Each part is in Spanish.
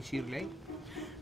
Shirley.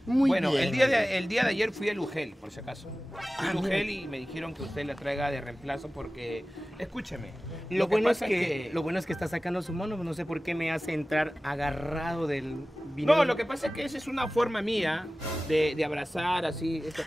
Muy bueno, bien. el día, de, el día de ayer fui a Lugel, por si acaso. Fui Ah, a Lugel y me dijeron que usted la traiga de reemplazo porque, escúcheme, Lo, bueno es que, lo bueno es que está sacando su mano, no sé por qué me hace entrar agarrado del vino. No, lo que pasa es que esa es una forma mía de, de abrazar así. esto.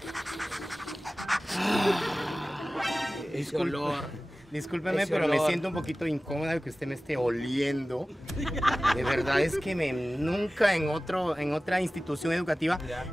Ese olor. Discúlpeme, pero me siento un poquito incómoda de que usted me esté oliendo. De verdad es que me, nunca en, otro, en otra institución educativa Ya.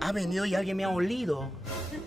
ha venido y alguien me ha olido.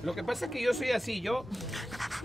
Lo que pasa es que yo soy así, yo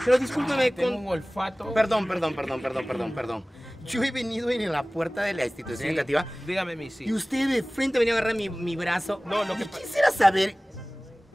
Pero discúlpeme, tengo con, un olfato. Perdón, perdón, perdón, perdón, perdón, perdón. Yo he venido en la puerta de la institución Sí, educativa Dígame, mi sí. y usted de frente venía a agarrar mi, mi brazo. No, lo que quisiera saber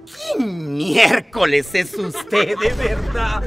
quién miércoles es usted, de verdad.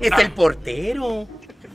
¿Es el portero?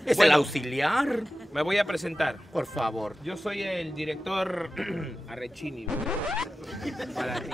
¿Es el auxiliar? Me voy a presentar. Por favor. Yo soy el director Arrechini. Para ti.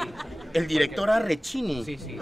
El director Arrechini. Sí, sí.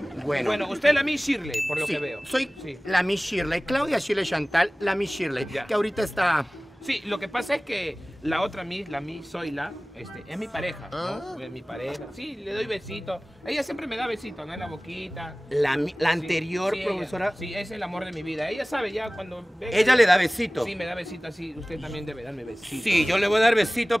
Bueno. Bueno, usted es la Miss Shirley, por lo sí, que veo. Soy Sí. la Miss Shirley, Claudia Shirley Chantal, la Miss Shirley, Ya. que ahorita está... Sí, lo que pasa es que la otra Miss, la Miss Zoila, este, es mi pareja, Ah. ¿no? Es mi pareja. Sí, le doy besitos. Ella siempre me da besitos, ¿no? En la boquita. La, mi- la Sí, anterior sí, ella. profesora, sí, es el amor de mi vida. Ella sabe ya cuando ve que- ella le da besito. Sí, me da besitos así. Usted también debe darme besitos. Sí, yo le voy a dar besito,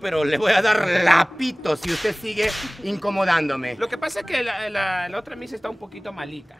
pero le voy a dar lapito si usted sigue incomodándome. Lo que pasa es que la, la- la otra Miss está un poquito malita.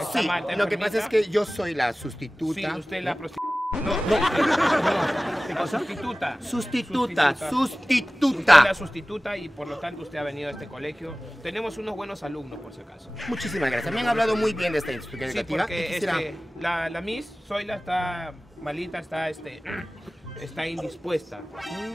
Está Sí, mal, está lo que pasa es que yo soy la Sí, sustituta. usted la prostituta. No, no, no, sustituta. Sustituta, es sustituta. la sustituta y por lo tanto usted ha venido a este colegio. Tenemos unos buenos alumnos, por si acaso. Muchísimas gracias. Me han hablado muy bien de esta institución Sí, educativa. porque quisiera- este, la, la Miss Zoila está malita, está, este, está indispuesta.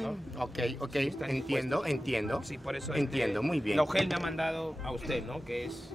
¿no? Ok, ok, está entiendo, entiendo. Sí, por eso. Entiendo, este, muy bien. La UGEL me ha mandado a usted, ¿no? Que es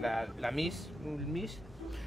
la, la Miss. Miss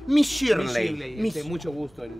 Miss Miss Shirley. De mucho gusto. el-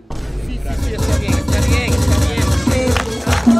Sí, sí, sí, está bien, está bien, está bien.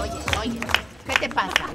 Oye, oye, ¿qué te pasa?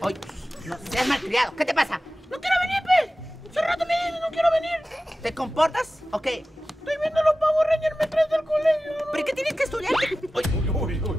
Oye, no seas malcriado, ¿qué te pasa? No quiero venir, pe. Hace rato me dices, no quiero venir. ¿Te comportas? ¿O qué? Estoy viendo los pavos Rangers me traes del colegio. ¿Pero qué tienes que estudiar? Oye,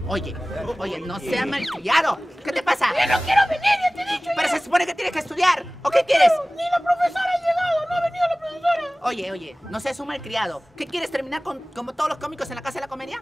oye, oye, no seas malcriado. ¿Qué te pasa? Yo no quiero venir, se supone que tienes que estudiar. ¿O qué quieres? Ni la profesora ha llegado, no ha venido la profesora. Oye, oye, no seas un malcriado. ¿Qué quieres terminar con como todos los cómicos en la casa de la comedia?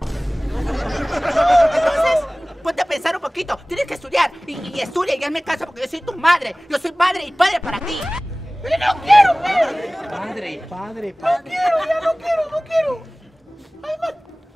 Entonces, ponte a pensar un poquito. Tienes que estudiar. Y, y estudia y hazme caso porque yo soy tu madre. Yo soy madre y padre para ti. ¡Yo no quiero, padre! Padre, padre, No padre. quiero, ya no quiero, no quiero.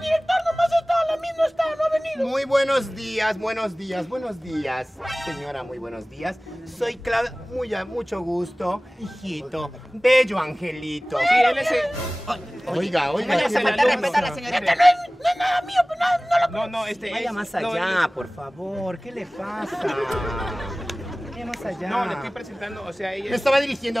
Director nomás está, la misma no está, no ha venido. Muy buenos días, buenos días, buenos días. Señora, muy buenos días. Soy Claudia, muy a mucho gusto, hijito, bello angelito. Sí, él es el- Oiga, oiga. Vaya a es el faltar alumno. respeto a la señorita. Mire. No es, no es nada mío, pero nada, no lo No, no, este Vaya es- más no, allá, por favor. ¿Qué le pasa? Vaya más allá. es- No, le estoy presentando, o sea, ella Me estaba dirigiendo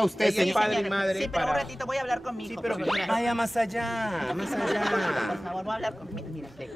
a usted, señor. padre y madre Sí, pero para- un ratito voy a hablar con mi hijo. Sí, pero por vaya más allá, más Por allá. favor, voy a hablar con... Mira, mira, te,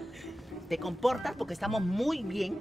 te comportas porque estamos muy bien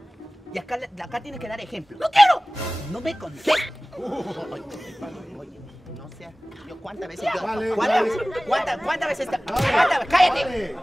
y acá, acá tienes que dar ejemplo. ¡No quiero! No me conté. Oye, oye, no sea... Yo cuántas veces... Yo, ¿cuántas, veces- cuántas, cuántas veces... cuántas- cállate, cállate,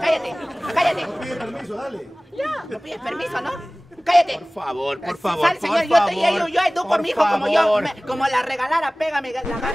cállate, cállate. Pide permiso, dale. Ya, no pides permiso, ¿no? Cállate. Por favor, por favor, Sal, por señor, yo, favor. yo, yo educo a por mi hijo como yo, me- como la regalara, pégame la gana.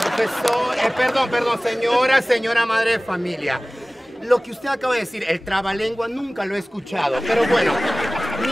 Profesor, eh, perdón, perdón, señora, señora madre de familia. Lo que usted acaba de decir, el trabalengua, nunca lo he escuchado. Pero bueno,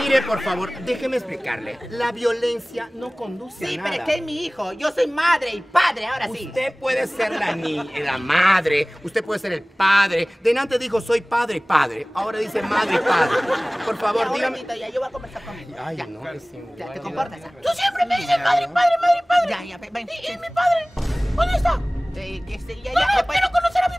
mire, por favor, déjeme explicarle. La violencia no conduce Sí, a pero nada. es que es mi hijo. Yo soy madre y padre, ahora sí. Usted puede ser la, ni la madre, usted puede ser el padre. De antes dijo soy padre y padre, ahora dice madre y padre. Por Ya, favor, un dígame. ya, yo voy a conversar con él. Ay, ya. no, que sí. Ya, te comportas. Tú siempre me dices padre, padre, madre, padre. Ya, ya, ven. ¿Y, y mi padre? ¿Dónde está? Eh, que este, ya, ya, No, después- quiero conocer a mi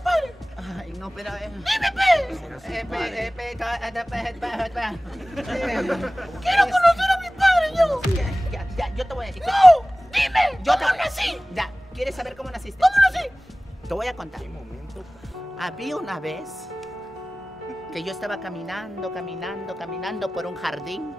padre. Ay, no, pero... Eh, Dime, pe. eh, pe- eh, pe- ca- eh, pe- eh, pe- pe- eh, Quiero conocer a mi padre, yo. Ya, ya, ya, yo te voy a decir. No, dime. Yo te ¿Cómo nací? Ya, ¿quieres saber cómo naciste? ¿Cómo nací? Te voy a contar. Había una vez que yo estaba caminando, caminando, caminando por un jardín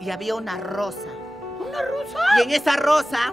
y había una rosa. ¿Una rosa? Y en esa rosa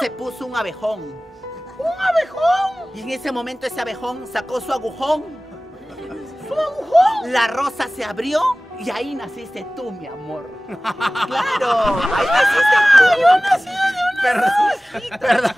se puso un abejón. ¿Un abejón? Y en ese momento ese abejón sacó su agujón como agujón. La rosa se abrió y ahí naciste tú, mi amor. Claro, ahí naciste tú. Yo nací Perdón, perdón.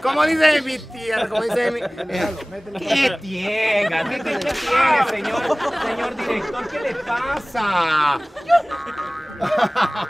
Como dice mi tía, como dice mi... eh, ¿Qué tiene? ¿Qué, qué, qué tiene, señor, señor director? ¿Qué le pasa? Oh,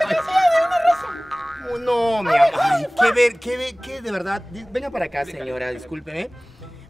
No, mi amor. Ay, qué ver, qué ver, qué de verdad. Venga para acá, señora, discúlpeme.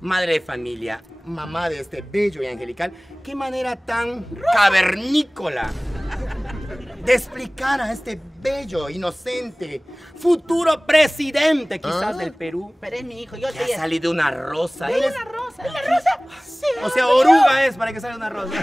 Madre de familia, mamá de este bello y angelical, qué manera tan cavernícola de explicar a este bello, inocente, futuro presidente quizás del Perú. Pero es mi hijo, yo Que soy ha salido una rosa. Es- una rosa. La rosa se o sea, oruga es para que salga una rosa.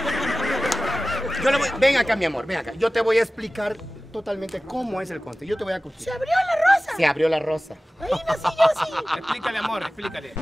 Yo le voy, ven acá, mi amor, ven acá. Yo te voy a explicar totalmente cómo es el conte. Yo te voy a Se cuchillar. abrió la rosa. Se abrió la rosa. Ahí nací yo así. Explícale, amor, explícale.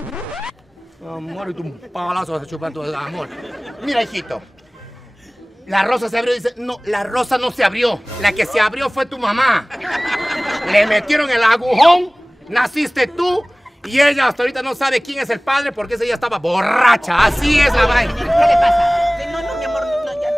Amor, y tú un palazo vas a chupar todo el amor. Mira, hijito. La rosa se abrió y dice, no, la rosa no se abrió. La que se abrió fue tu mamá. Le metieron el agujón, naciste tú y ella hasta ahorita no sabe quién es el padre porque esa ella estaba borracha. Así es la vaina. ¿Qué le pasa? No, no, mi amor, no, no, ya,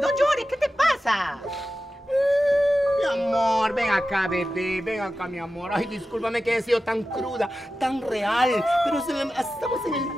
no llores, ¿qué te pasa? Mi amor, ven acá, bebé, ven acá, mi amor. Ay, discúlpame que he sido tan cruda, tan real. Pero se le- estamos en el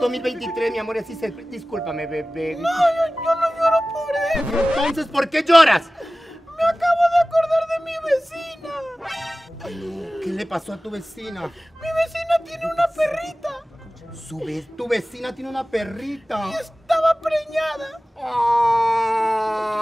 2023, mi amor, así se... Discúlpame, bebé. No, yo, yo no lloro por eso. Entonces, ¿por qué lloras? Me acabo de acordar de mi vecina. ¿Qué le pasó a tu vecina? Mi vecina tiene una perrita Su ve- tu vecina tiene una perrita. y estaba preñada.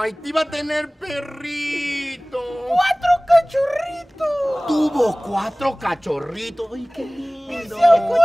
Ay, te iba a tener perrito. Cuatro cachorritos. Tuvo cuatro cachorritos. Ay, qué lindo. Se fue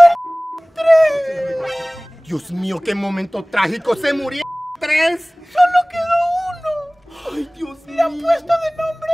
tres. Dios mío, qué momento trágico. Se murieron tres. Solo quedó uno. Ay, Dios Le han mío. puesto de nombre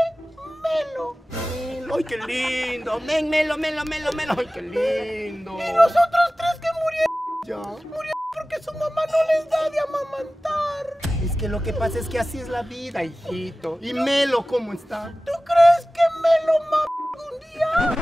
Melo. Melo, Ay, qué lindo. Men, melo, melo, melo, melo. Ay, qué lindo. Y los otros tres que murieron, Ya. murieron porque su mamá no les da de amamantar. Es que lo que pasa es que así es la vida, hijito. ¿Y Melo cómo está? ¿Tú crees que Melo mamá un día?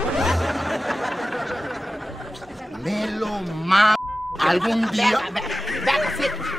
Melo, ma. Algún día. Venga, siéntate,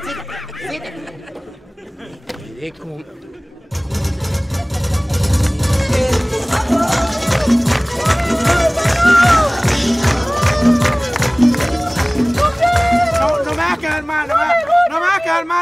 siéntate, con.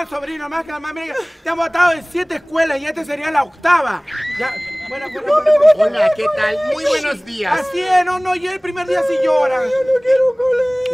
Me sobrino, no me vas a quedar mal. Mira, te han votado en siete escuelas y esta sería la octava. Ya, buena, buena, buena. Hola, ¿qué tal? Muy buenos días. Así es, no, no, y el primer día sí lloran.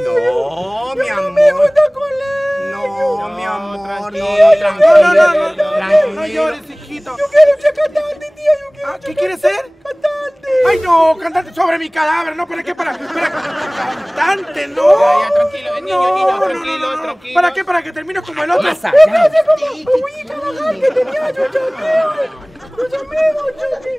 No, mi amor. No, mi amor. No, no, tranquilo. No, no, no, no, no, no, Tranquilo. llores, Yo quiero ser cantante, tía, yo quiero Ah, ¿Qué quieres ser? cantante. Ay, no, cantante sobre mi cadáver, no, ¿para qué? Para, para, cantante, no. Ya, ya, tranquilo, niño, No, niño, no, no, tranquilo, no, no. tranquilo. ¿Para qué? Para que termines como el otro. Pasa.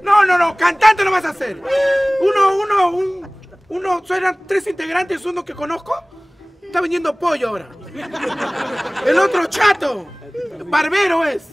No, no, no, cantante no vas a hacer. Uno, uno, un, uno, eran tres integrantes, uno que conozco, está vendiendo pollo ahora. El otro chato, barbero es.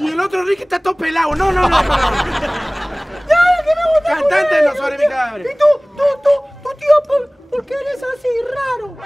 Y el otro Ricky está todo pelado. No, no, no. no. Cantante no sobre mi cadáver. Y tú, tú, tú, tú, tío, ¿por, por qué eres así raro?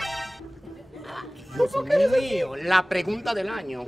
Dios mío, la pregunta del año.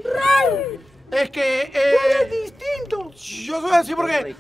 Es que Eres eh, distinto. yo soy así porque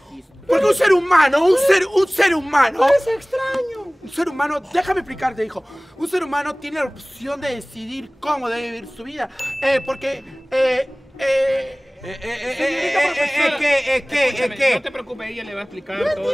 porque un ser humano, un ser un ser humano, Es extraño. un ser humano, déjame explicarte, hijo. Un ser humano tiene la opción de decidir cómo debe vivir su vida, eh, porque eh, eh, señorita profesora, Es que, es que, es Escúchame, No te que. preocupes, ella le va a explicar todo.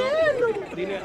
Dile,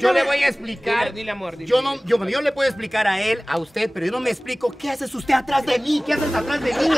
yo le voy a explicar. Dile, dile, amor, dile, yo no, yo, bueno, yo le puedo explicar a él, a usted, pero yo no me explico. ¿Qué haces usted atrás de mí? ¿Qué haces atrás de mí?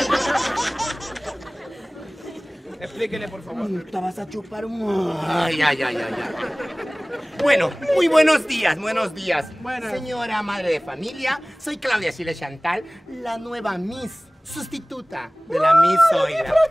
Explíquele, por favor. Te vas a chupar un. Ay, ay, ay, ay, ay. Bueno, muy buenos días, buenos días. Buenas. Señora madre de familia, soy Claudia Sile Chantal, la nueva Miss, sustituta de la Miss Zoila.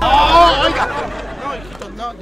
¡Oh, oiga! no, hijito, no,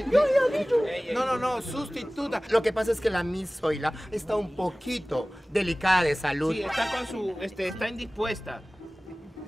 no, no, no, sustituta. Lo que pasa es que la Miss Zoila está un poquito delicada de salud. Sí, está con su, este, está indispuesta.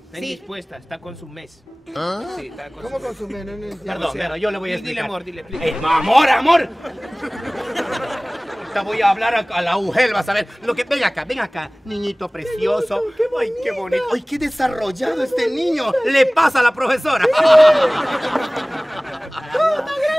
Está Sí. indispuesta, está con su mes. Sí, está con ¿Cómo su mes. No. Perdón, O sea, pero yo le voy a dile, explicar. amor, dile, explícale. Eh, amor, amor. Ahorita voy a hablar a, a la UGEL, vas a ver. Lo que, ven acá, ven acá, niñito precioso. Ay, qué bonito. Ay, qué desarrollado este niño. Le pasa a la profesora.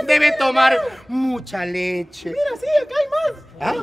Debe tomar mucha leche. Mira, sí, acá hay más. ¿Ah?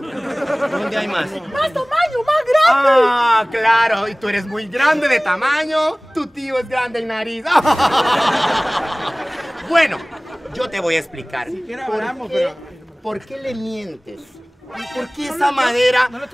¿Dónde hay más? Más tamaño, más grande. Ah, claro, y tú eres muy grande de tamaño, tu tío es grande en nariz. bueno, yo te voy a explicar. siquiera ¿Por hablamos, qué- pero- ¿Por qué le mientes? ¿Por qué esa madera? No, no,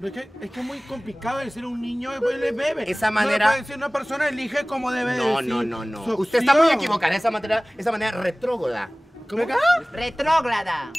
no, es, que, es que es muy complicado decir un niño él es bebé. Esa No le manera- puede decir una persona elige como debe No, decir. no, no, no. su Usted está muy equivocada. Esa manera, esa manera retrógrada. ¿Cómo que? Retrógrada.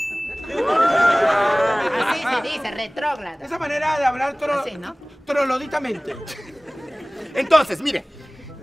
Así se dice, retrógrada. Esa manera de hablar tro, Así, ¿no? troloditamente. Entonces, mire,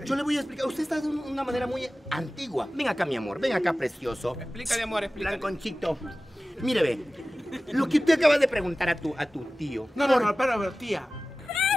yo le voy a explicar. Usted está de un- una manera muy antigua. Ven acá, mi amor. Ven acá, precioso. Explícale, amor, explícale. Blanconchito. Mire, ve. Lo que usted acaba de preguntar a tu, a tu tío. No, no, no, espera, espera, tía.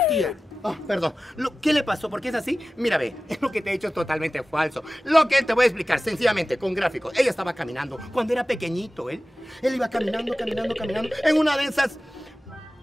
Tía. Ah, perdón. Lo- ¿Qué le pasó? ¿Por qué es así? Mira, ve, lo que te he dicho es totalmente falso. Lo que te voy a explicar sencillamente con gráficos. Ella estaba caminando cuando era pequeñito, él. Él iba caminando, caminando, caminando. En una de esas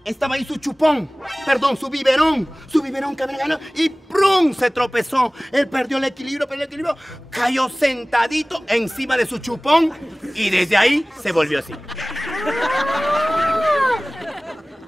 estaba ahí su chupón, perdón, su biberón, su biberón caminando y ¡prum! se tropezó. Él perdió el equilibrio, perdió el equilibrio, cayó sentadito encima de su chupón y desde ahí se volvió así.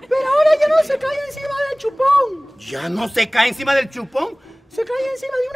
Pero ahora ya no se cae encima del chupón. Ya no se cae encima del chupón. Se cae encima de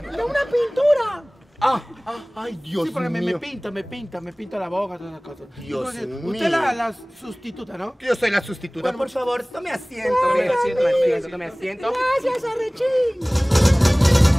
una, de una pintura. Ah, ah, ay, Dios Sí, porque me, me pinta, me pinta, me pinta la boca, todas esas cosas. Dios Entonces, mío. Usted la, la sustituta, ¿no? Yo soy la sustituta. por favor, tome asiento. Tome asiento, tome asiento, tome asiento. Gracias, Arrechín.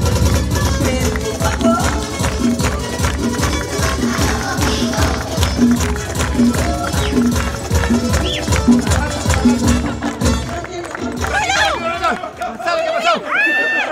¿Sabe qué pasó?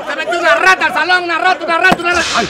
Se metió una rata al salón, una rata, una rata, una rata. Ay,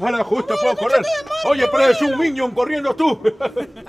A la justa puedo correr. Oye, pero es un minion corriendo tú.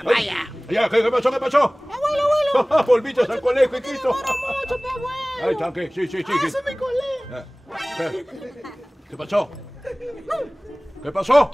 Vaya. Ya, ¿qué, qué pasó? ¿Qué pasó? Abuelo, abuelo. Volviste al colegio, hijito. Abuelo. Ay, tranqui, sí, sí, sí. Ah, se me colé. ¿Qué? ¿Qué pasó? ¿Qué pasó?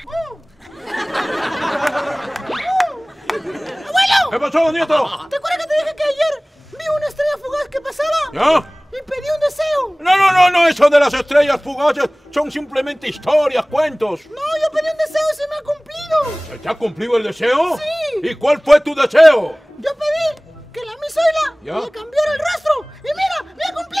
¡Abuelo! ¿Qué pasó, nieto? ¿Te acuerdas que te dije que ayer vi una estrella fugaz que pasaba? ¿Ya? Y pedí un deseo. No, no, no, no, eso de las estrellas fugaces son simplemente historias, cuentos. No, yo pedí un deseo y se me ha cumplido. ¿Se te ha cumplido el deseo? Sí. ¿Y cuál fue tu deseo? Yo pedí que la misoila ¿Ya? le cambiara el rostro. Y mira, me ha cumplido.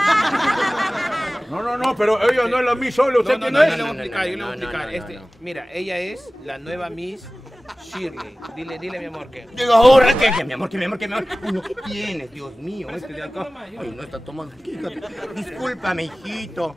No, no, no, pero ella no es la Miss Solo. ¿Usted No, no, quién no, es? yo le voy a explicar, yo le voy a no, no, explicar. no, no, Este, no. Mira, ella es la nueva Miss Shirley. Dile, dile, mi amor, que... Digo, ahora que, que mi amor, que mi amor, que mi amor. Ay, no, ¿qué tienes, Dios mío? Este de acá. Ay, no está tomando. Discúlpame, hijito.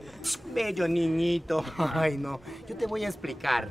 Bello niñito. Ay, no. Yo te voy a explicar.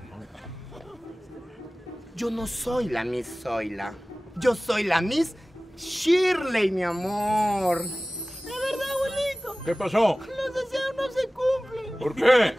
Yo no soy la Miss Zoila. Yo soy la Miss Shirley, mi amor. La verdad, abuelito, ¿Qué pasó? los deseos no se cumplen. ¿Por qué?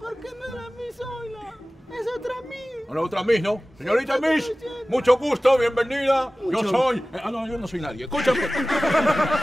Porque no es la misoila. Es otra mí. A la otra Miss, ¿no? Señorita Miss, mucho gusto, bienvenida. Yo soy. eh, ah, no, yo no soy nadie. Escúchame.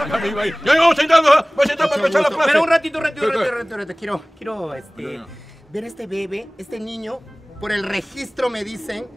Ya me iba a ir. Ya vamos sentando, ¿eh? Voy a sentar para empezar la clase. Pero un ratito, un ratito, un ratito, un ratito, ratito. Quiero, quiero, este, ver a este bebé, este niño. Por el registro me dicen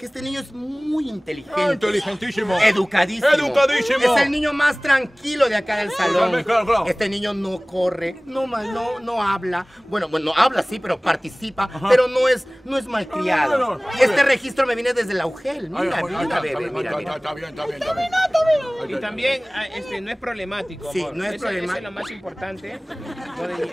que este niño es muy inteligente. Ah, inteligentísimo. Educadísimo. Educadísimo. Es el niño más tranquilo de acá del salón. Claro, claro, claro. Este niño no corre, no, ma- no, no habla. Bueno, bueno, habla sí, pero participa, pero no es, no es malcriado. No, no, no, no. Este registro me viene desde la UGEL. Mira, mira, está, bebé, está, mira, está, mira. Está bien, está bien, está bien. Y también, ah, este, no es problemático, Sí, amor. no es Eso- Eso es lo más importante.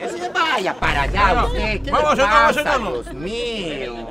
Eso- Vaya para allá, usted. ¿Qué Vamos, le vamos, pasa, vamos. Dios mío?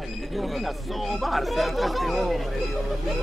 Ay, Dios, ven a sobarse acá este hombre, Dios mío.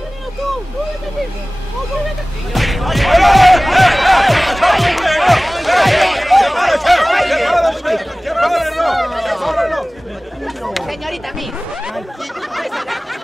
Señorita Miss.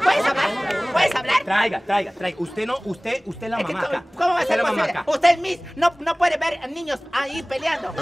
¿Puedes hablar? ¿Puedes hablar? Traiga, traiga, traiga. Usted no, usted, usted la acá. ¿Cómo va a ser la acá. Usted Miss, no, no puede ver niños ahí peleando.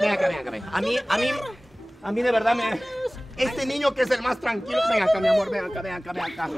Ven acá, ven acá, ven. A mí, a mí, a mí de verdad me... Este niño que es el más tranquilo. Ven acá, mi amor, ven acá, ven acá, ven acá.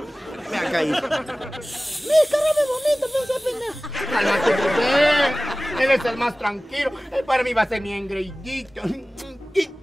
Ven acá, hijo. Mi carrera es bonita, pero pendeja. Cálmate. Él es el más tranquilo. Él para mí va a ser mi engreidito.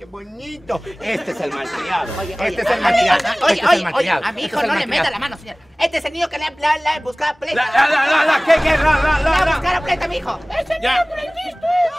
Bonito. Este es el malcriado. Oye, Este oye, es el malcriado. Oye, Este es el oye, oye, a mi Este hijo no le meta la mano, señor. Este es el niño que le le- le buscaba pleito. La, la, la, la, la, ¿qué, qué? La, la, Le la, la. buscaba pleito a mi hijo. Ese Ya.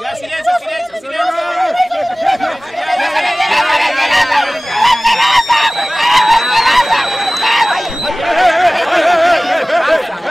Ya, silencio, silencio, silencio.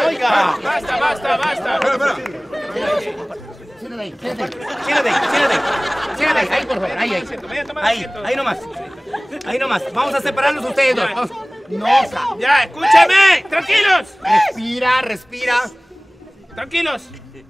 Oiga. Basta, basta, basta. Siéntate ahí, siéntate ahí, siéntate ahí, siéntate ahí. Siéntate ahí, ahí, por favor, ahí, ahí. Ahí, ahí nomás. Ahí nomás. Vamos a separarnos ustedes dos. Vamos. No, Ya, escúchame. Tranquilos. respira, respira, Tranquilos.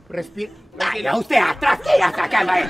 respira. Vaya usted atrás, que ya sacando ahí.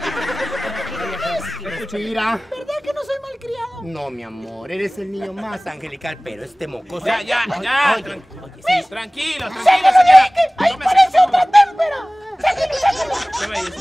Respira. ¿Verdad que no soy malcriado? No, mi amor, eres el niño más angelical, pero este mocoso. Ya, ya, ya. oye, Tran- oye, Sí, tranquilos, tranquilos, ¡Sáquelo de señora. ahí! que ¡Ahí Tómese parece otra témpera! ¡Sáquelo,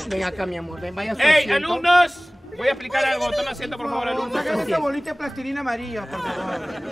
Ven acá, mi amor, ven, vaya ¡Ey, alumnos! Voy a explicar algo. Toma asiento, por favor, alumnos. Sácame esta bolita de plastilina amarilla, por favor.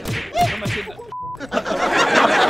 Toma asiento.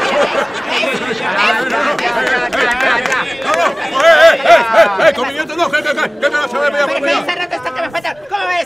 ¿Cómo va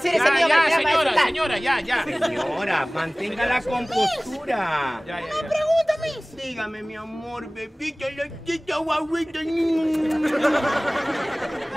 señora, mantenga la compostura. Ya. Pregúntame. Dígame, mi amor, bebito, loquito.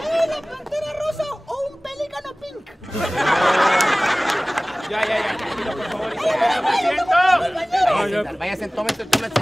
¿Eres la pantera rosa o un pelícano pink? Ya, ya, ya. Tranquilo, por favor. Asiento. Váyase, tómese, tómese.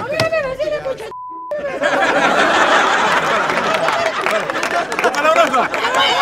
¡Un palabroso! Ya, ey,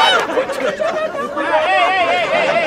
ey, ey, ey,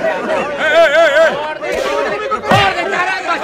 ey, ey. ¡Eh, eh, eh, eh! ¡Orden, caramba!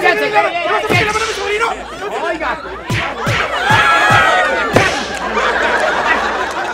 ¡Siéntese! ¡Siéntese! ¡Oiga!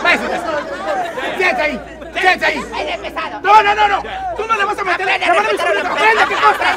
Váyase. ¡Siéntese ahí! ¡Siéntese ahí! No, no, no, no. Tú no le vas a meter la mano a mi sobrino. Aprende. ¿qué cosa?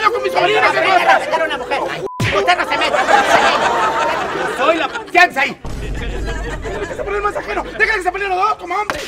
La con mi sobrino, ¿qué Aprende a cosa? respetar a una mujer. Usted no se mete. Soy la... ¡Siéntese ahí! Que se pone el masajero. Déjale que se peleen los dos como hombres.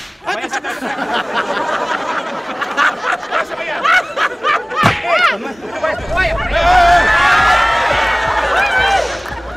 ¡Vaya por ahí!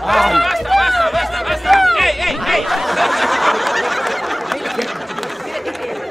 Basta, basta, basta, basta. ¡Ey, ey, ey!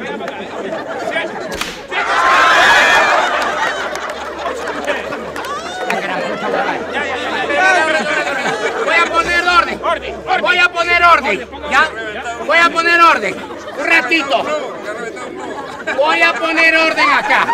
Venga para acá. Sí. Ya, ya, ya, ya. Voy a poner orden. Orden, orden. Voy a poner orden. ¿Ya? Voy a poner orden. Un ratito. Voy a poner orden acá.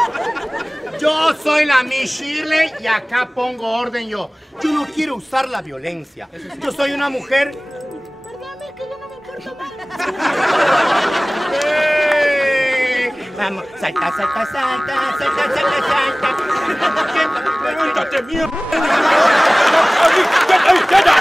Yo soy la Miss Shirley y acá pongo orden yo. Yo no quiero usar la violencia. Yo soy una mujer. Perdóname que yo no me porto mal. ¡Eh! Vamos, salta, salta, salta, salta, salta, salta. ¡Levántate, mierda! ¡Ahí, ya, ahí, ya, ya!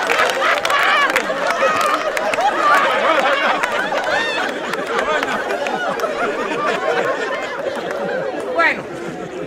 Bueno,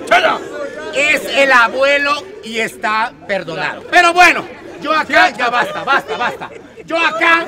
¡Ya, ya! es el abuelo y está perdonado. Pero bueno, yo acá ya basta, basta, basta. Yo acá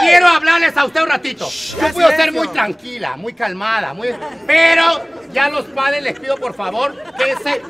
quiero hablarles a usted un ratito. Yo puedo ser muy tranquila, muy calmada, muy... Pero ya los padres les pido por favor que se...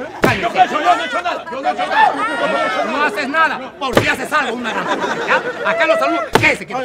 Yo no he hecho nada, yo no he hecho nada. No haces nada, por si haces algo, una gran. Acá los saludos. Quédese quieto,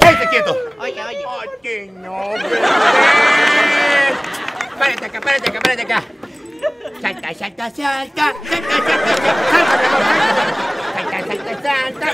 quédese quieto. Oye, oye. Ay, que no, bebé. Párate acá, párate acá, párate acá. Salta, salta, salta. Salta, salta, salta. Salta, salta, salta.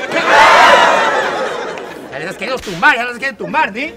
Ya les has querido tumbar, ya les has querido tumbar, ¿sí?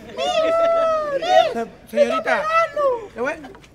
Señorita,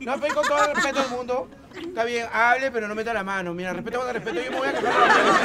no pedir con todo el respeto del mundo. Está bien, hable, pero no meta la mano. Mira, respeto con respeto. Yo me voy a cagar los ojos.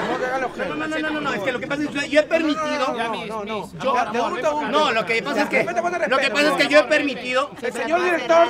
Me voy a cagar los ojos. No, no, no, no, no, es que lo que pasa es que yo he permitido. No, no, no. Yo, de gusto a gusto. no, lo que pasa es que lo que pasa es que no. yo he permitido. El señor director.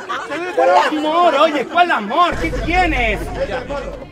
¿Cuál amor? Oye, ¿cuál amor? ¿Qué tienes?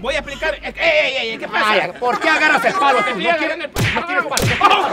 Voy a explicar. ¡Ey, ey, ey! ¿Qué pasa? ¿por qué agarras el ¿No no palo? ¿No quieres palo?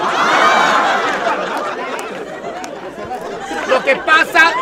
Lo que pasa,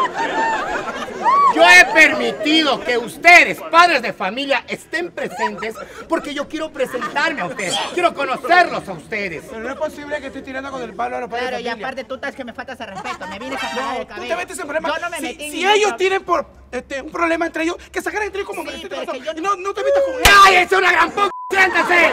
yo he permitido que ustedes, padres de familia, estén presentes porque yo quiero presentarme a ustedes, quiero conocerlos a ustedes. Pero no es posible que estés tirando con el palo a los padres Claro, de y aparte tú estás que me faltas al respeto. Me vienes a el Tú cabello. te metes en problemas. Yo no me si, metí ellos tienen por este, un problema entre ellos, que sacaran entre ellos como Sí, pero es que yo no, no te metas con. ¡Ay, es una gran p***! ¡Siéntese!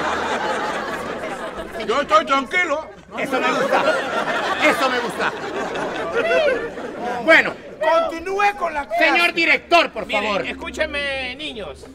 Yo estoy tranquilo. Eso me gusta. Eso me gusta. Bueno, Continúe con la clase. señor director, por Miren, favor. escúchenme, niños.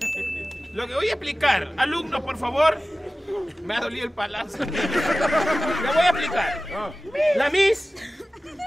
Lo que voy a explicar, alumnos, por favor. Me ha dolido el palazo. Le voy a explicar. La Miss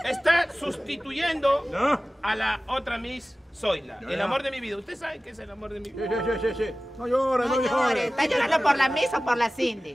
está sustituyendo a la otra Miss Zoila. El amor de mi vida. ¿Usted sabe qué es el amor de mi vida? sí, sí, sí, sí. No llores, no No llores, llores. ¿está llorando por la misa o por la Cindy?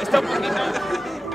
Está un poquito,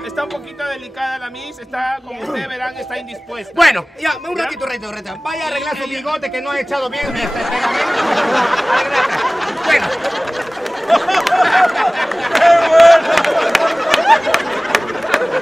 está un poquito delicada la Miss. Está, como ustedes verán, está indispuesta. Bueno, ya, un ratito, un ratito, un ratito. Vaya a arreglar su bigote que no ha echado bien este pegamento. Arregla. Bueno.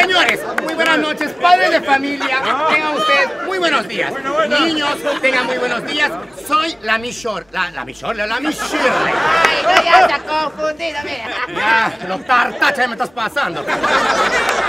Señores, muy buenas noches, padres de familia, tengan ustedes muy buenos días. Niños, tengan muy buenos días. Soy la Miss Short, la, la Miss la Miss Shirley. Ay, no, ya ha confundido, mira. Ya, los tartaches que me estás pasando.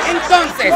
Entonces,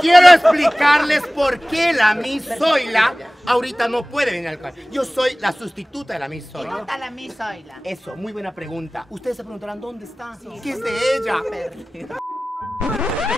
quiero explicarles por qué la Miss Zoila ahorita no puede venir al canal. Yo soy la sustituta de la Miss ¿Y Zoila. dónde está la misa Zoila? Eso, muy buena pregunta. Ustedes se preguntarán dónde está. ¿Qué es de ella?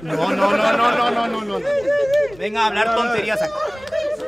No, no, no, no, no, no, no, no. Venga a hablar tonterías aquí.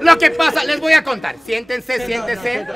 Lo que pasa, les voy a contar. Siéntense, siéntense.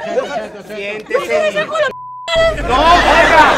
Siéntense. No, oiga.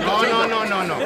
No, no, no, no, no.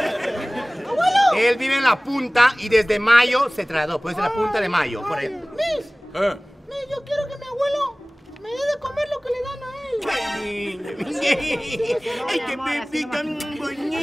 Él vive en la punta y desde mayo se trasladó. Pues en la punta de mayo, por ahí. Eh, Miss, yo quiero que mi abuelo me dé de comer lo que le dan a él. Ay, qué bebé tan bonito.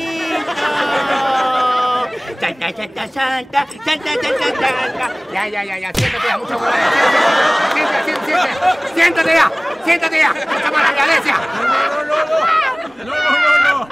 Santa, santa, santa, santa, santa, santa. Ya, ya, ya, ya, siéntate ya, mucha buena Siéntate, siéntate, siéntate. Siéntate ya, siéntate ya. Mucha buena Galicia. no, no, no.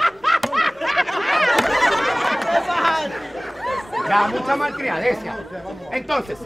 Ya, mucha malcriadecia. Entonces,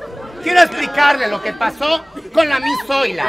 quiero explicarle lo que pasó con la Miss Zoila.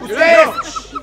Ustedes,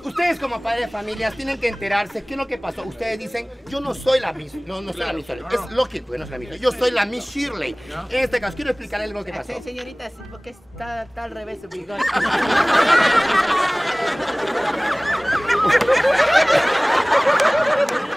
ustedes como padres de familias tienen que enterarse qué es lo que pasó. Ustedes dicen, yo no soy la Miss, no, no soy la Miss Zoila. Es lógico que no soy la Miss. Yo soy la Miss Shirley. En este caso, quiero explicarle lo que pasó. Señorita, porque está, está al revés su bigote.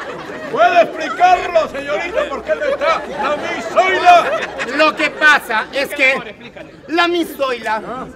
¿Puede explicarlo, señorita, por qué no está la Miss Zoila? Lo que pasa es que la Miss Zoila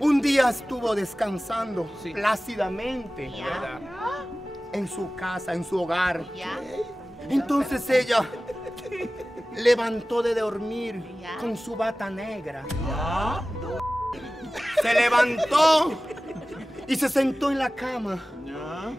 un día estuvo descansando Sí. plácidamente Ya, en su casa, en su hogar. ya. Entonces ella levantó de dormir Ya. con su bata negra. Se levantó y se sentó en la cama.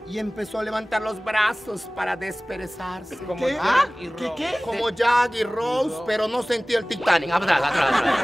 Y empezó a levantar los brazos para desperezarse. Como Jack y Rose. Como Jack y Rose, pero no sentí el Titanic. Atrás, atrás, atrás.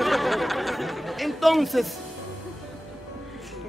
Entonces,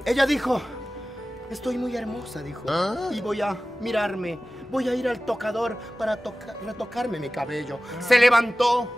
ella dijo, estoy muy hermosa, dijo. Y voy a mirarme, voy a ir al tocador para toca- retocarme mi cabello. Se levantó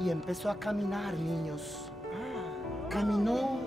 y empezó a caminar, niños. Caminó,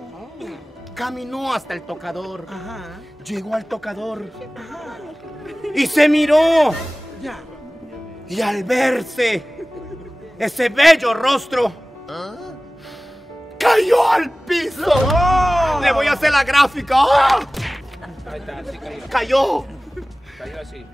caminó hasta el tocador. Llegó al tocador y se miró. Y al verse ese bello rostro, cayó al piso. Le voy a hacer la gráfica. ¡Ah! Ahí está, sí cayó. Cayó. Cayó así.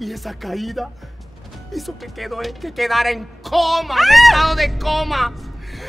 Y esa caída hizo que, quedó, que quedara en coma, en estado de coma.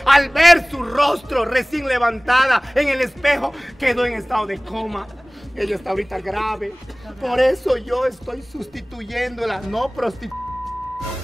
Al ver su rostro recién levantada en el espejo, quedó en estado de coma. Ella está ahorita grave. Por eso yo estoy sustituyéndola, no prostitu...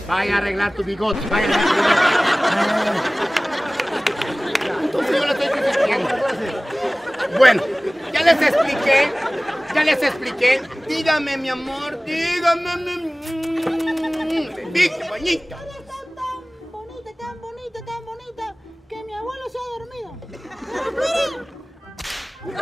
Vaya a arreglar tu bigote, vaya a arreglar tu bigote. Entonces yo la estoy sustituyendo. Bueno, ya les expliqué, ya les expliqué. Dígame, mi amor, dígame, mi... Bebito, ¿Qué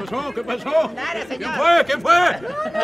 pasó? ¿Qué pasó? Nada, ¿Quién señor. fue? ¿Quién fue?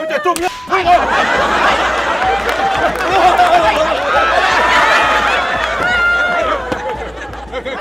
¡Oye, tú!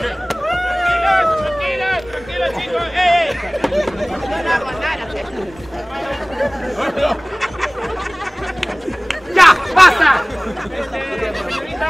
Tranquilos, tranquilos, tranquilos, chicos. ¡Ey! Yo no hago nada. ¡Ya! ¡Basta! Este, señorita,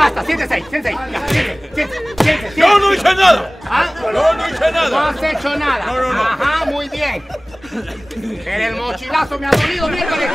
¡Basta! siéntese ahí, siéntese ahí. Ya, siéntese, siéntese, siéntese, Yo siéntese. no hice nada. ¿Ah? Yo no hice No nada. has hecho nada. No, no, no. Ajá, muy bien. Pero el mochilazo me ha dolido, miércoles.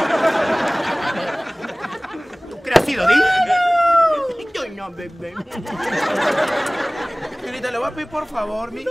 ¿Tú qué has sido, Di? Yo no, bebé. Señorita, le voy a pedir por favor, mi.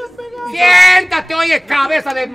Siéntate, oye, cabeza de...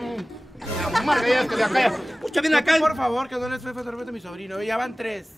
La que de acá. Pucha, ven acá. Por favor, que no les fue a mi sobrino. Ya van tres.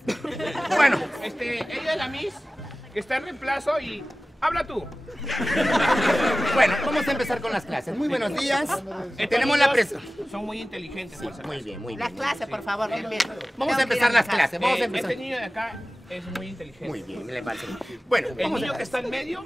Bueno, Este, ella es la Miss, que está en reemplazo y... Habla tú. bueno, vamos a empezar con las clases. Muy buenos días. Estos Tenemos la presa. Son muy inteligentes, por si Muy bien, muy La bien. clase, por favor. Vamos a empezar las clases. Vamos a Eh, empezar. este niño de acá es muy inteligente. Muy bien, me le parece. Bueno, El vamos niño a... que está en medio...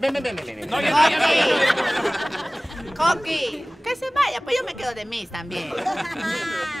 Ven, ven, ven, ven. No, ya no, ya no, ya no. Coqui, que se vaya, pues yo me quedo de Miss también.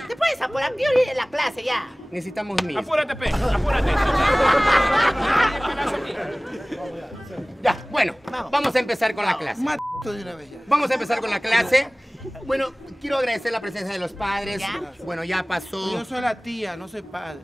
Te puedes apurar, yo iré a la clase ya. Necesitamos mil. Apúrate, pe, apúrate. Ya, bueno, vamos a empezar con la clase. De. Vamos a empezar con la clase. Bueno, quiero agradecer la presencia de los padres. ¿Ya? Bueno, ya Yo pasó. soy la tía, no soy padre.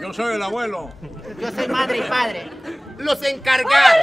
Yo soy el abuelo. Yo soy madre y padre. Los encargados.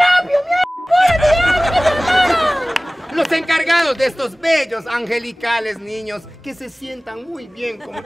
Los encargados de estos bellos angelicales niños que se sientan muy bien como...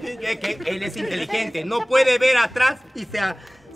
Que- que él es inteligente, no puede ver atrás y se,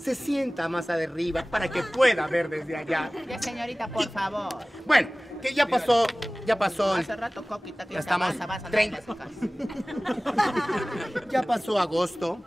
se sienta más arriba para que pueda ver desde allá. Ya, señorita, por favor. Bueno, que ya pasó, ya pasó, Hace rato, Coquita, que Ya estamos vas, vas a 30. las ya pasó agosto.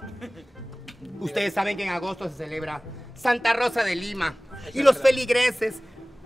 Ustedes saben que en agosto se celebra Santa Rosa de Lima y los feligreses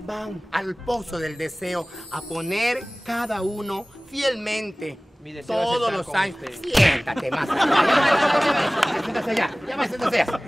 van al pozo del deseo a poner cada uno fielmente Mi deseo es todos estar los con años. usted. Siéntate más. Siéntate allá. Ya va, siéntate allá.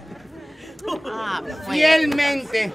Pues. Fielmente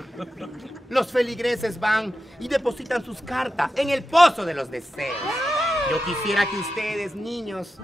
los feligreses van y depositan sus cartas en el pozo de los deseos. Yo quisiera que ustedes, niños,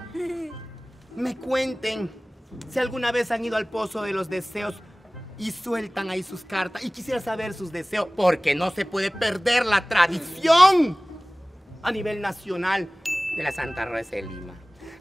me cuenten si alguna vez han ido al pozo de los deseos y sueltan ahí sus cartas. Y quisiera saber sus deseos, porque no se puede perder la tradición a nivel nacional de la Santa Rosa de Lima.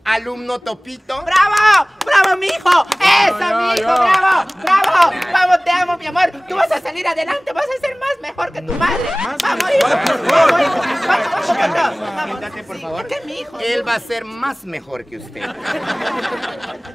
Alumno Topito. ¡Bravo! ¡Bravo, mi hijo! ¡Eso, mi hijo! ¡Bravo! ¡Bravo! ¡Vamos, te amo, mi amor! Tú vas a salir adelante, vas a ser más mejor que tu madre. ¡Vamos, hijo! ¡Vamos, hijo! ¡Vamos, vamos, vamos! por favor. Mi hijo. Él va a ser más mejor que usted.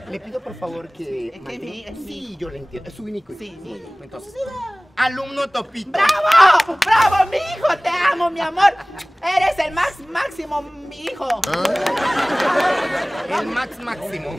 Le pido por favor que. Es que mi- Sí, yo le entiendo. Es su único. hijo. Sí, sí. Entonces, alumno Topito. ¡Bravo! ¡Bravo, mi hijo! ¡Te amo, mi amor! Eres el más máximo, mi hijo. El Max Máximo.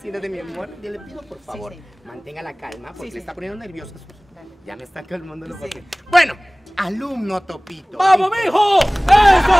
Siéntate, mi amor. Yo le pido por favor, sí. mantenga la calma porque Sí, sí. le está poniendo nervioso. Dale. Ya me está calmando los sí. Bueno, alumno Topito. ¡Vamos, mijo! ¡Eso!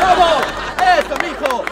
¡Vamos! ¡Eso, mijo!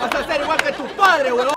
Vas a ser igual que tu padre, huevón.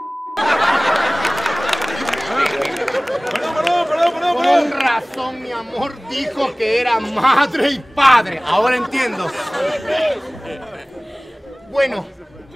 Perdón, perdón, perdón, perdón, Con razón, mi amor dijo que era madre y padre. Ahora entiendo. Bueno,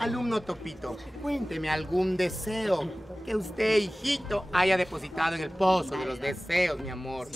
alumno Topito, cuénteme algún deseo que usted, hijito, haya depositado en el pozo de los deseos, mi amor.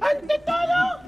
Ante todo,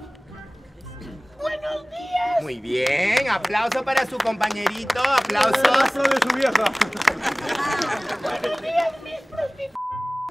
buenos días. Muy bien, aplauso para su compañerito, aplausos. de su vieja.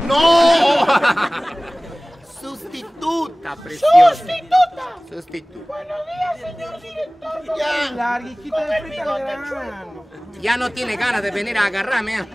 ¡No! Sustituta, preciosa. Sustituta. Sustituta. Buenos días, señor director. Ya, Larguijita de frita ya no tiene ganas de venir a agarrarme. ¿eh?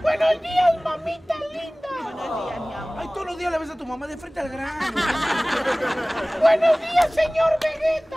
Buenos días, mamita linda. Ay, todos los días le ves a tu mamá de frente al grano. Buenos días, señor Vegeta.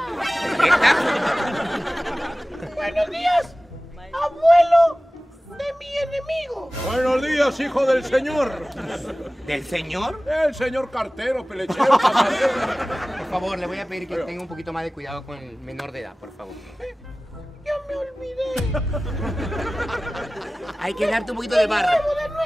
¿Vegeta? Buenos días, abuelo de mi enemigo. Buenos días, hijo del señor. ¿Del señor? El señor cartero, pelechero, camarero. Por favor, le voy a pedir que tenga un poquito más de cuidado con el menor de edad, por favor. Ya me olvidé. Hay que darte un poquito de barra.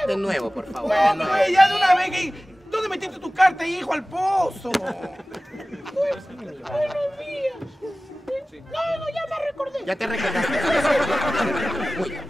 De nuevo, por favor. de nuevo. Ay, ya de una vez que... ¿Dónde metiste tu carta, hijo, al pozo? Pues, buenos días. No, no, ya me recordé. Ya te recordaste. Muy bien.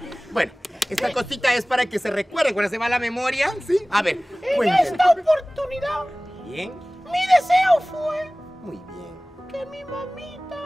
Esta cosita es para que se recuerde cuando se va la memoria, ¿sí? A ver, En esta oportunidad, Bien, mi deseo fue muy bien. que mi mamita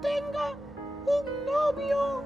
tenga un novio,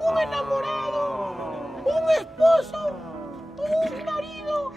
un enamorado, un esposo, un un marido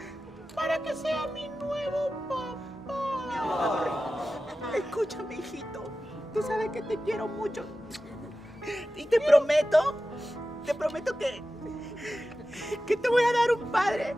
para que sea mi nuevo papá. Escúchame, hijito. Tú sabes que te quiero mucho. Y te prometo, te prometo que, que te voy a dar un padre.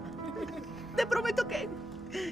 Te prometo que,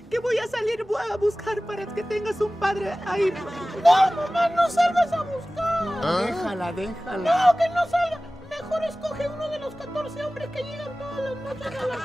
que voy a salir a buscar para que tengas un padre ahí. No, mamá, no salgas a buscar. Déjala, déjala. No, que no salga. Mejor escoge uno de los 14 hombres que llegan todas las noches a la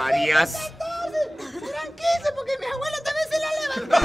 Marías. 14. Serán 15 porque mi abuela también se la levantó.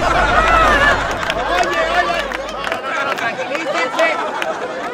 Oye, oye. No, no, no, no, tranquilícense.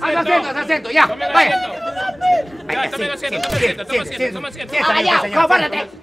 Haz asiento, haz asiento, ya. Vaya. Ya, tome asiento, tome asiento, tome asiento, toma asiento.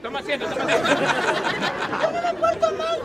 Toma asiento, toma asiento. No me porto mal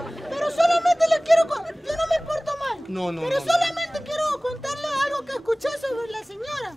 solamente le quiero... Yo no me porto mal. No, no, Pero no, no. solamente quiero contarle algo que escuché sobre la señora.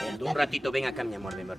Perdón, Un ratito, ven acá, mi amor, mi amor.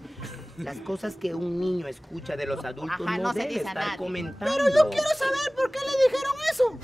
Las cosas que un niño escucha de los adultos Ajá, no, no se debe dice a estar nadie. comentando. Pero yo quiero saber por qué le dijeron eso.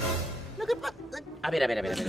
Lo que pasa... A ver, a ver, a ver, a ver.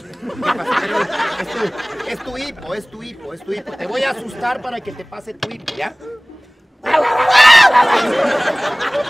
Es tu, es tu hipo, es tu hipo, es tu hipo. Te voy a asustar para que te pase tu hipo, ¿ya?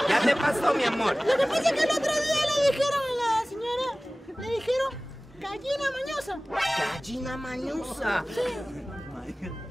Ya te pasó, mi amor. Lo que pasa es que el otro día le dijeron a la señora, le dijeron gallina mañosa. Gallina mañosa.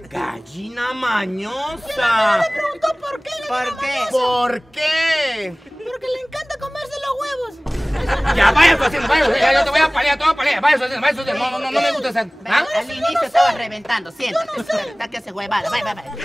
Gallina mañosa. Le preguntó por qué ¿Por qué? mañosa. ¿Por qué? Porque le encanta comerse los huevos. Ya, vaya su haciendo, vaya, ya, yo te voy a palear, te voy a palear. Vaya su haciendo, vaya su haciendo. No, no, no, no me gusta hacer. Ven, ¿Ah? Al inicio estabas reventando, siéntate. Está que hace huevada. Vaya, vaya, vaya.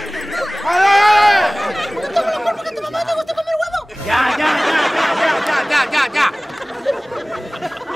¿Tú me lo por porque tu mamá te gusta comer huevo? Ya, ya, ya, ya, ya, ya, ya, ya.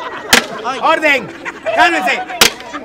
¡Orden! ¡Cálmense!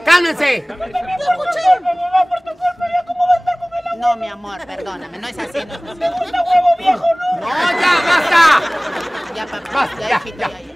¡Cálmense! No, mi amor, perdóname. No es así, no es así. ¡No, ya, basta! Ya, papá. Basta, Ya, ya, hijito, ya. ya, ya.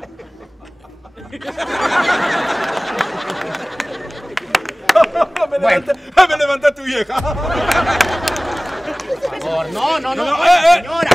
me, Bueno. levanté, me levanté tu vieja. Por favor, no, no, no, No, no, eh, eh. señora.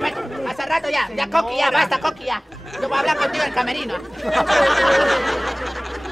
Bueno, Hace rato ya, ya Coqui, ya, basta Coqui, ya. Yo voy a hablar contigo en el camerino.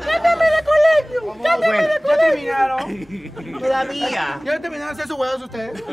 Cámbiame de colegio. Bueno, de ¿Ya terminaron? todavía. ¿Ya terminaron de hacer sus huevos ustedes?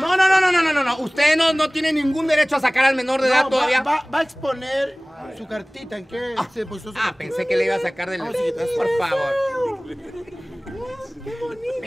No, no, no, no, no, no, no, no. Usted no, no tiene ningún derecho a sacar al menor de edad No, todavía. Va, va- va a exponer su cartita. ¿En qué se puso su Ah, pensé que le iba a sacar del... Por favor.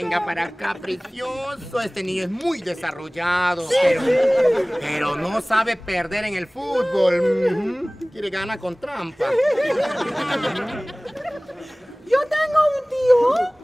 Venga para acá, precioso. Este niño es muy desarrollado. pero, pero no sabe perder en el fútbol. Quiere ganar con trampa. Yo tengo un tío.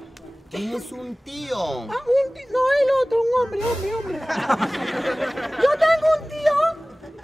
Tienes un tío. Ah, un tío. No, el otro, un hombre, hombre, hombre. Yo tengo un tío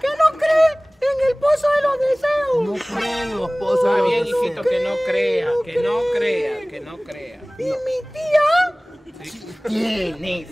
que no cree en el pozo de los deseos. No creen los pozos. Está de los bien, deseos. hijito, que no crea, que no crea, que no crea. Y mi tía tienes?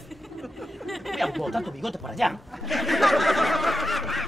Voy a botar tu bigote para allá.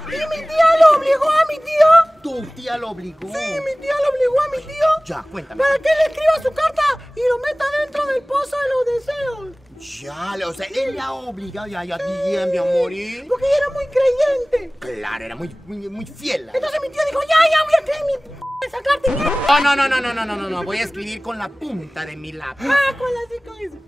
¿Y mi tía lo obligó a mi tío? ¿Tu tía lo obligó? Sí, mi tía lo obligó a mi tío. Ya, cuéntame. Para que él escriba su carta y lo meta dentro del pozo de los deseos. Ya, o sea, él la obligado ya, ya, sí, bien, mi amor. ¿eh? Porque ella era muy creyente. Claro, era muy, muy, muy fiel. Entonces mi tío dijo, ya, ya, voy a escribir mi p esa carta. No, no, no, no, no, no, no, no, voy a escribir con la punta de mi lápiz. Ah, con la, sí.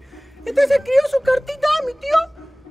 Entonces escribió su cartita a mi tío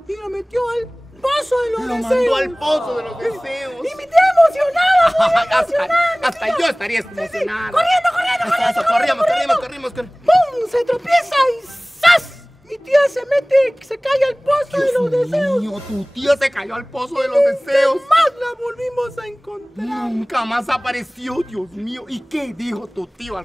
y lo metió al pozo de los Lo deseos. mandó al pozo de los deseos. Y mi tía emocionada, muy emocionada. hasta, hasta yo estaría emocionado. Corriendo, corriendo, corriendo. Eso, corríamos, corríamos, corrimos, corrimos. ¡Pum! Se tropieza y ¡zas! Mi tía se mete, se cae al pozo de los Dios deseos. mío, tu tía se cayó al pozo de los deseos. Más la volvimos a encontrar. Nunca más apareció, Dios mío. ¿Y qué dijo tu tío al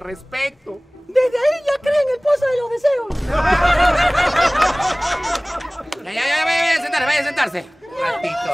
respecto? Desde ahí ya cree en el pozo de los deseos. Ya, ya, ya, vaya, vaya a sentarse, vaya a sentarse. Ratito.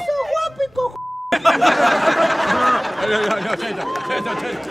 Ya, ya, ya, sienta, sienta, sienta.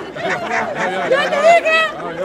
¡Ya te dije!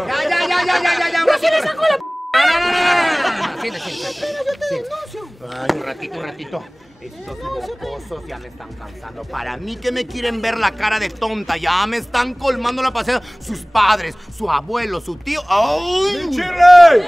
Ya, ya, ya, ya, ya, ya, ya. ¡No se le sacó la p! No, no, no, no, no, no. Siente, siente. Espera, yo te denuncio. Ay, un ratito, un ratito. Estos mocosos ya me están cansando. Para mí que me quieren ver la cara de tonta. Ya me están colmando la pasada. Sus padres, su abuelo, su tío. ¡Ay! ¡Chirley!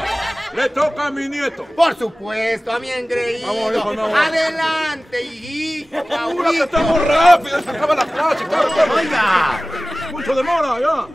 Le toca a mi nieto. Por supuesto, a mi engreído. Vamos, hijo, vamos. Adelante, hijito. ¡Una que estamos rápido! ¡Se acaba la clase! ¡Claro, claro! Oiga, ¡Mucho demora, ya!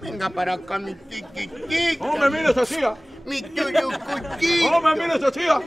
venga para acá, mi chiquitito. ¿Cómo me miras así? Mi tuyucuchito. ¡Hombre, mira esa tía!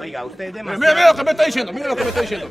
Oiga, usted es demasiado... mira, mira lo que me está diciendo, mira lo que me está diciendo.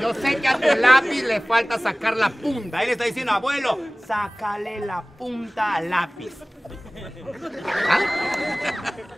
Yo sé que a tu lápiz le falta sacar la punta. Él está diciendo, abuelo, sácale la punta al lápiz.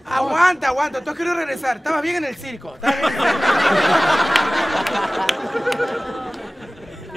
Aguanta, aguanta. Tú has querido regresar. Estabas bien en el circo. Estabas bien en el circo.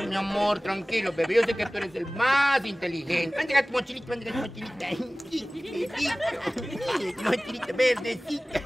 Mi amor, tranquilo, bebé. Yo sé que tú eres el más inteligente. Ven, tu mochilita, ven, tu mochilita. Mochilita verdecita.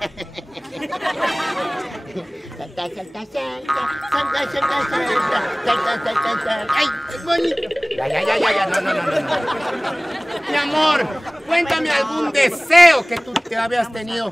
Salta, salta, salta. Salta, salta, salta. Salta, salta, salta. ¡Ay, qué bonito! Ya, ya, ya, ya, ya. No, no, no, no. no. Mi amor, cuéntame algún deseo que tú te habías tenido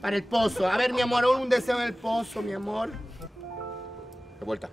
para el pozo. A ver, mi amor, un deseo en el pozo, mi amor. De vuelta.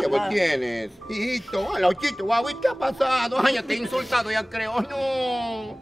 ¿Qué vos tienes? Hijito, hola, ojito, guau, ¿qué ha pasado? Ay, ya te he insultado, ya creo. No.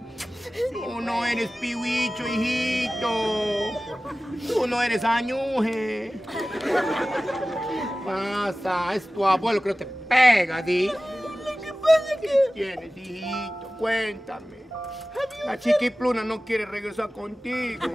Tú no eres pihuicho, hijito. Tú no eres añuje. Pasa, es tu abuelo, creo que te pega, ¿sí? ¿Qué tienes, hijito? Cuéntame. La chiquipluna no quiere regresar contigo.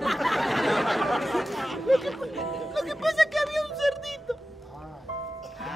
Lo que pasa es que había un cerdito.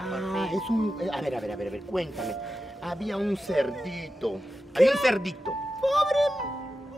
Ah, es un... eh, A ver, a ver, a ver, a ver, cuéntame. Había un cerdito. Había un cerdito. Pobre,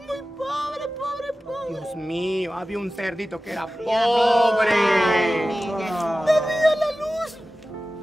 muy pobre, pobre, pobre. Dios mío, había un cerdito que era pobre. Debía la luz.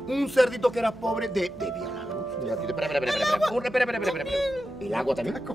Un cerdito que era pobre de, debía la luz. Espera, espera, espera, espera. Espera, espera, espera, espera. El agua también. Ratito,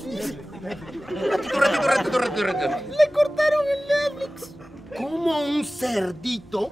ratito, ratito. Le cortaron el Netflix. ¿Cómo un cerdito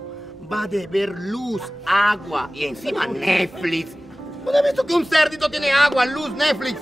va a deber luz, agua y encima Netflix? ¿No has visto que un cerdito tiene agua, luz, Netflix?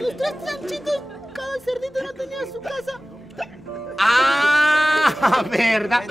Los tres chanchitos, cada cerdito no tenía su casa. Ah, verdad,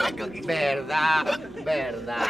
verdad, verdad.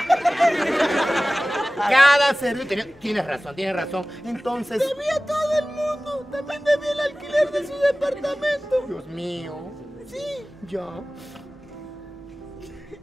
Cada cerdito tenía- Tienes razón, tienes razón. Entonces, Debía a todo el mundo. También debía el alquiler de su departamento. Dios mío, Sí, ya.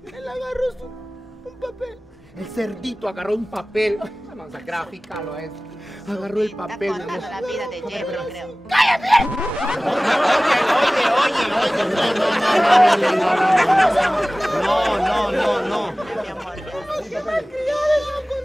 él agarró su, un papel. El cerdito agarró un papel. Vamos a lo es. Agarró el papel. Está contando la vida de Jeffro, creo. ¡Cállate! Oye, oye, oye. No, no, no, no. No, no,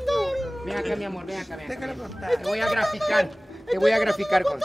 no. Ven acá, mi amor, ven acá, ven acá. Te voy a graficar. Te voy a graficar con.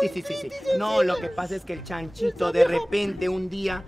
Sí, sí, sí, sí. No, lo que pasa es que el chanchito de repente un día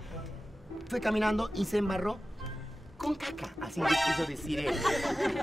fue caminando y se embarró con caca. Así le quiso decir él.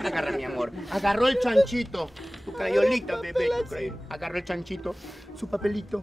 Agarra, mi amor. Agarró el chanchito. Tu crayolita, bebé. tu. Agarró el chanchito, su papelito.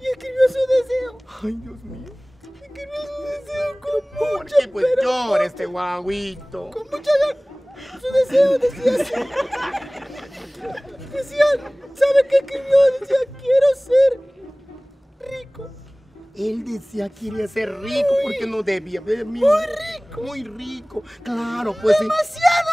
Y escribió su deseo. Ay, Dios mío. Escribió su deseo con ¿Por mucha qué pues llora este guaguito? Con mucha. Su deseo decía así. Decía, ¿sabe qué escribió? Decía, quiero ser rico. Él decía que quería ser rico porque no debía. Muy rico. Muy rico. Claro, pues sí. Demasiado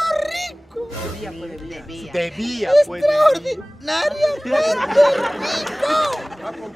rico. Debía, pues, debía. Debía, pues. Extraordinariamente rico.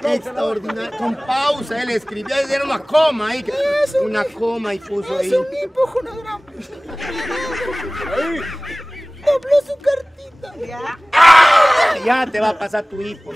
Extraordinario. Con pausa, él escribía, era una coma ahí. Una coma y puso ahí. Es un hipojonograma. Dobló su cartita. Ya te va a pasar tu hijo.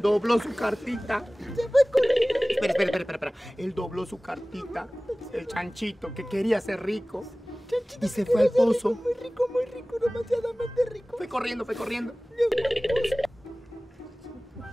Dobló su cartita. Se fue corriendo. Espera, espera, espera, espera. Él dobló su cartita. El chanchito que quería ser rico. Chanchito Y se fue al pozo. rico, Muy rico, muy rico, demasiadamente rico. Fue corriendo, fue corriendo.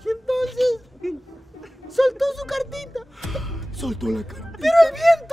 Y entonces soltó su cartita. Soltó la cartita. Pero el viento,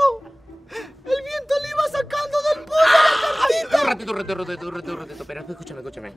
Un ratito, un ratito, un ratito, un ratito, un ratito. Espera, escúchame, escúchame.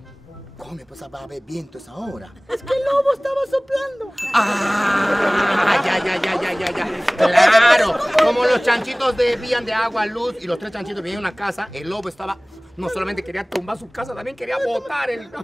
¿Cómo me pasa va a haber viento esa hora? Es que el lobo estaba soplando. Ah, ya, ya, ya, ya, ya, ya. Claro, como los chanchitos debían de agua, luz y los tres chanchitos vivían en una casa, el lobo estaba, no solamente quería tumbar su casa, también quería botar el... Ajá,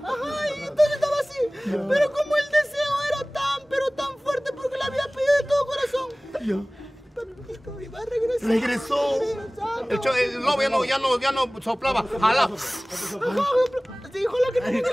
y entonces estaba así. Pero como el deseo era tan, pero tan fuerte porque le había pedido de todo corazón. A regresar. Regresó. El, cho- el lobo ya no, ya no, ya no soplaba. Ajá, dijo la que no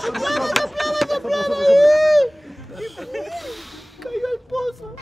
Soplaba, soplaba, soplaba. Cayó al pozo.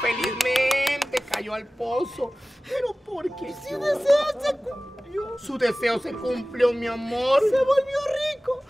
Felizmente cayó al pozo. Pero ¿por qué? Su deseo se cumplió. deseo se cumplió, mi amor. Se volvió rico.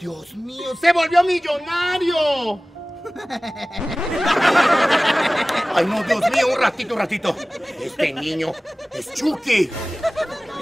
Dios mío, se volvió millonario. Ay, no, Dios mío, un ratito, un ratito. Este niño es Chucky.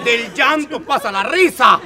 Del llanto pasa la risa.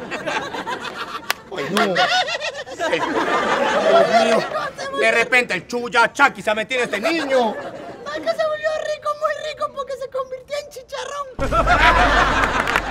Ay, no. Dios mío. De repente el chuya Chucky se ha metido en este niño. Ay, que se volvió rico, muy rico, porque se convirtió en chicharrón.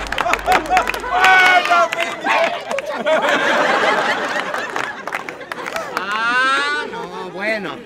Ah, no, bueno.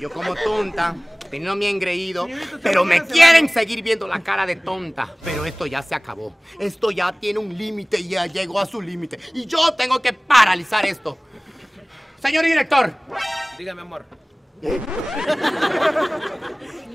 Yo como tonta, teniendo mi engreído, pero me quieren seguir viendo la cara de tonta. Pero esto ya se acabó. Esto ya tiene un límite y ya llegó a su límite. Y yo tengo que paralizar esto. Señor director. Dígame, amor. ¿Qué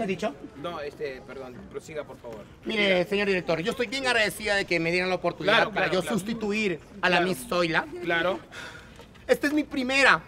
ha dicho? No, este, perdón, prosiga, por favor. Mire, señor director, yo estoy bien agradecida de que me dieran la oportunidad Claro, para claro, yo claro. sustituir a la. Miss Zoila. Claro. Esta es mi primera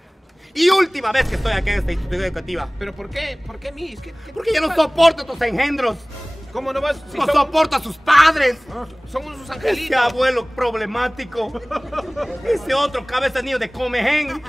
y última vez que estoy aquí en esta institución educativa. ¿Pero por qué? ¿Por qué, Miss? ¿Qué, qué- Porque yo no soporto tus engendros. ¿Cómo no vas? Si No son, soporto a sus padres. son unos Ese angelitos. abuelo problemático. Ese otro cabeza niño de Comehen.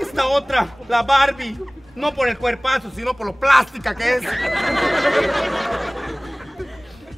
Esta otra, la Barbie. No por el cuerpazo, sino por lo plástica que es.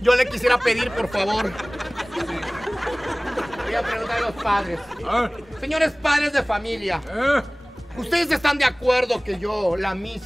Yo le quisiera pedir, por favor. Voy a preguntar a los padres. Ah, Señores padres de familia, ¿eh? ¿Ustedes están de acuerdo que yo, la Miss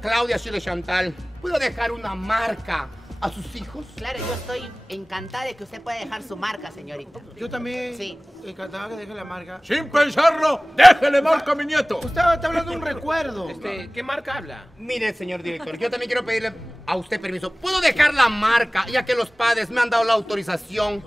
Claudia Chile Chantal, puedo dejar una marca a sus hijos? Claro, yo estoy encantada de que usted pueda dejar su marca, señorita. Yo también Sí. encantaba que deje la marca. Sin pensarlo, déjele marca a mi nieto. Usted está hablando de un recuerdo. Este, ¿Qué marca habla? Mire, señor director, yo también quiero pedirle a usted permiso. ¿Puedo dejar la marca, ya que los padres me han dado la autorización?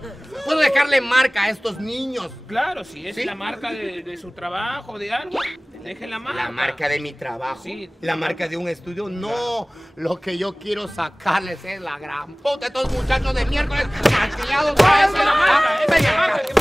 ¿Puedo dejarle marca a estos niños? Claro, si es ¿Sí? la marca de, de su trabajo, de algo, deje la marca. La marca de mi trabajo. Sí. La marca de un estudio. No, lo que yo quiero sacarles es la gran puta. Estos muchachos de miércoles malcriados. Esa es la marca, esa es la marca que.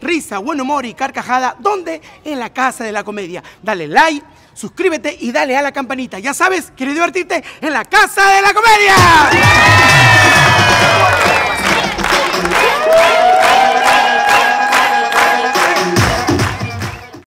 Risa, buen humor y carcajada, ¿dónde? En la Casa de la Comedia. Dale like, suscríbete y dale a la campanita. Ya sabes, quieres divertirte en la Casa de la Comedia.